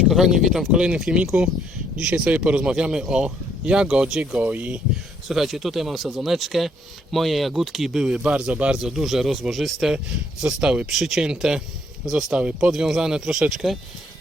Cześć kochani, witam w kolejnym filmiku. Dzisiaj sobie porozmawiamy o jagodzie goi. Słuchajcie, tutaj mam sadzoneczkę. Moje jagódki były bardzo, bardzo duże, rozłożyste. Zostały przycięte, zostały podwiązane troszeczkę.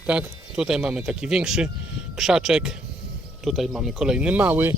Tak, tutaj mamy taki większy krzaczek. Tutaj mamy kolejny mały.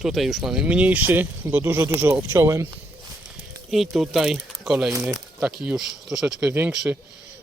Tutaj już mamy mniejszy, bo dużo, dużo obciąłem. I tutaj kolejny, taki już troszeczkę większy,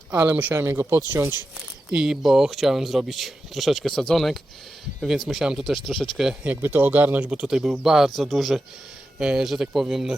ale musiałem jego podciąć i bo chciałem zrobić troszeczkę sadzonek, więc musiałem tu też troszeczkę jakby to ogarnąć, bo tutaj był bardzo duży, e, że tak powiem,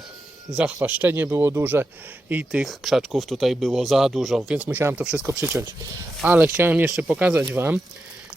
zachwaszczenie było duże i tych krzaczków tutaj było za dużo, więc musiałem to wszystko przyciąć. Ale chciałem jeszcze pokazać Wam,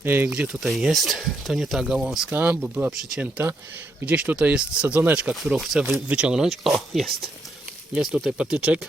e, gdzie tutaj jest. To nie ta gałązka, bo była przycięta. Gdzieś tutaj jest sadzoneczka, którą chcę wy wyciągnąć. O, jest. Jest tutaj patyczek.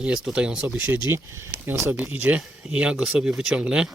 Jest tutaj, on sobie siedzi i on sobie idzie i ja go sobie wyciągnę.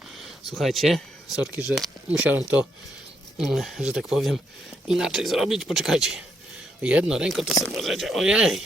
Słuchajcie, sorki, że musiałem to, mm, że tak powiem, inaczej zrobić. Poczekajcie. Jedno ręką to sobie możecie. Ojej!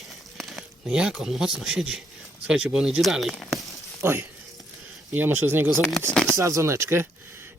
No jak on mocno siedzi. Słuchajcie, bo on idzie dalej. Oj. I ja muszę z niego zrobić sadzoneczkę.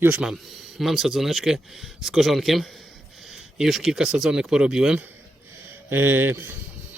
Już mam. Mam sadzoneczkę z korzonkiem. Już kilka sadzonek porobiłem. Yy,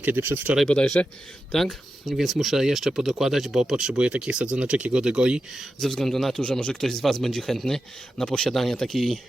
kiedy przedwczoraj bodajże, tak? Więc muszę jeszcze podokładać, bo potrzebuję takich sadzoneczek goi, ze względu na to, że może ktoś z Was będzie chętny na posiadanie takiej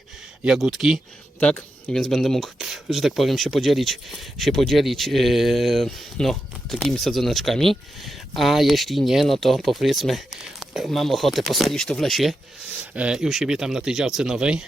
jagódki, tak? Więc będę mógł, że tak powiem, się podzielić, się podzielić yy, no, takimi sadzoneczkami, a jeśli nie, no to powiedzmy, mam ochotę posadzić to w lesie yy, i u siebie tam na tej działce nowej,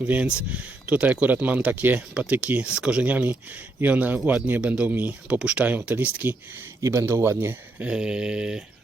więc tutaj akurat mam takie patyki z korzeniami i one ładnie będą mi popuszczają te listki i będą ładnie, e,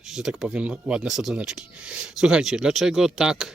że tak powiem, ładne sadzoneczki. Słuchajcie, dlaczego tak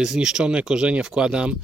e, zniszczone korzenie wkładam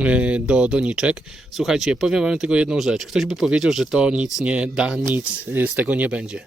e, do doniczek? Słuchajcie, powiem Wam tylko jedną rzecz. Ktoś by powiedział, że to nic nie da, nic z tego nie będzie.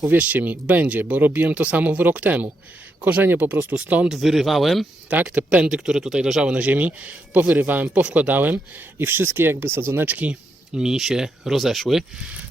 Uwierzcie mi, będzie, bo robiłem to samo rok temu. Korzenie po prostu stąd wyrywałem, tak, te pędy, które tutaj leżały na ziemi, powyrywałem, powkładałem i wszystkie jakby sadzoneczki mi się rozeszły,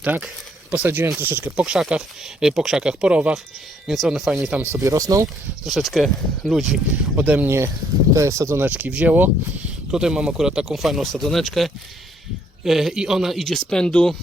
tak. Posadziłem troszeczkę po krzakach, y, po krzakach, po rowach, więc one fajnie tam sobie rosną. Troszeczkę ludzi ode mnie te sadzoneczki wzięło. Tutaj mam akurat taką fajną sadzoneczkę y, i ona idzie z pędu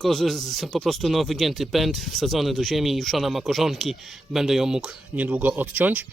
tylko że z, po prostu no, wygięty pęd wsadzony do ziemi już ona ma korzonki będę ją mógł niedługo odciąć.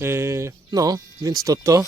Yy, no więc to to.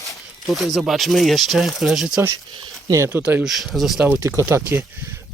Tutaj zobaczmy jeszcze leży coś. Nie tutaj już zostały tylko takie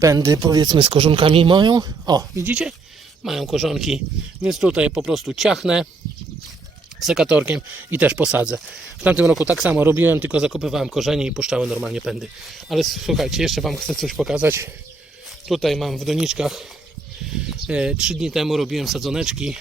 pędy powiedzmy z korzonkami mają o widzicie? Mają korzonki. Więc tutaj po prostu ciachnę sekatorkiem i też posadzę. W tamtym roku tak samo robiłem, tylko zakopywałem korzenie i puszczałem normalnie pędy. Ale słuchajcie, jeszcze Wam chcę coś pokazać. Tutaj mam w doniczkach e, 3 dni temu robiłem sadzoneczki.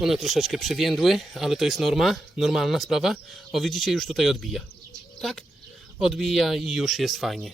One troszeczkę przywiędły, ale to jest norma, normalna sprawa. O widzicie, już tutaj odbija. Tak? Odbija i już jest fajnie.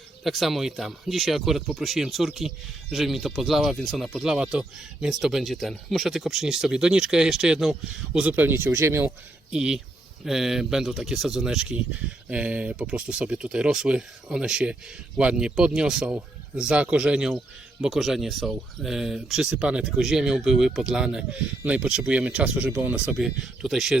Tak samo i tam. Dzisiaj akurat poprosiłem córki, żeby mi to podlała, więc ona podlała to, więc to będzie ten. Muszę tylko przynieść sobie doniczkę jeszcze jedną, uzupełnić ją ziemią i e, będą takie sadzoneczki e, po prostu sobie tutaj rosły. One się ładnie podniosą, zakorzenią, bo korzenie są e, przysypane tylko ziemią, były podlane. No i potrzebujemy czasu, żeby one sobie tutaj się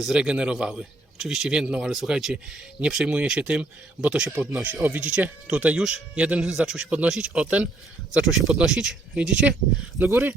zregenerowały. Oczywiście więdną, ale słuchajcie, nie przejmuję się tym, bo to się podnosi. O, widzicie? Tutaj już jeden zaczął się podnosić. O, ten zaczął się podnosić. Widzicie? Do góry?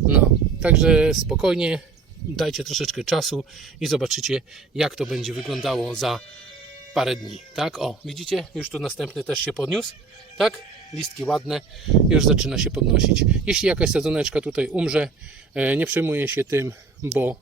No, także spokojnie, dajcie troszeczkę czasu i zobaczycie, jak to będzie wyglądało za parę dni. Tak? O, widzicie? Już tu następny też się podniósł. Tak? Listki ładne, już zaczyna się podnosić. Jeśli jakaś sadzoneczka tutaj umrze, e, nie przejmuję się tym, bo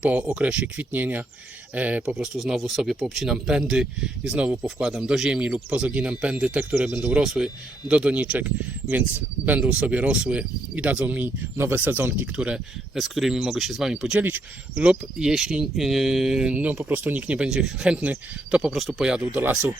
po okresie kwitnienia e, po prostu znowu sobie poobcinam pędy i znowu powkładam do ziemi lub pozaginam pędy, te, które będą rosły do doniczek, więc będą sobie rosły i dadzą mi nowe sadzonki, które, z którymi mogę się z Wami podzielić lub jeśli yy, no, po prostu nikt nie będzie chętny, to po prostu pojadą do lasu,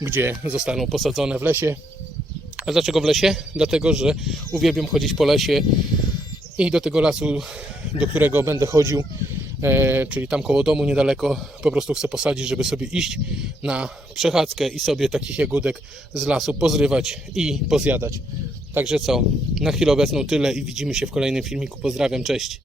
gdzie zostaną posadzone w lesie. A dlaczego w lesie? Dlatego, że uwielbiam chodzić po lesie i do tego lasu, do którego będę chodził, e, czyli tam koło domu niedaleko, po prostu chcę posadzić, żeby sobie iść na przechadzkę i sobie takich jagódek z lasu pozrywać i pozjadać. Także co, na chwilę obecną tyle i widzimy się w kolejnym filmiku. Pozdrawiam, cześć.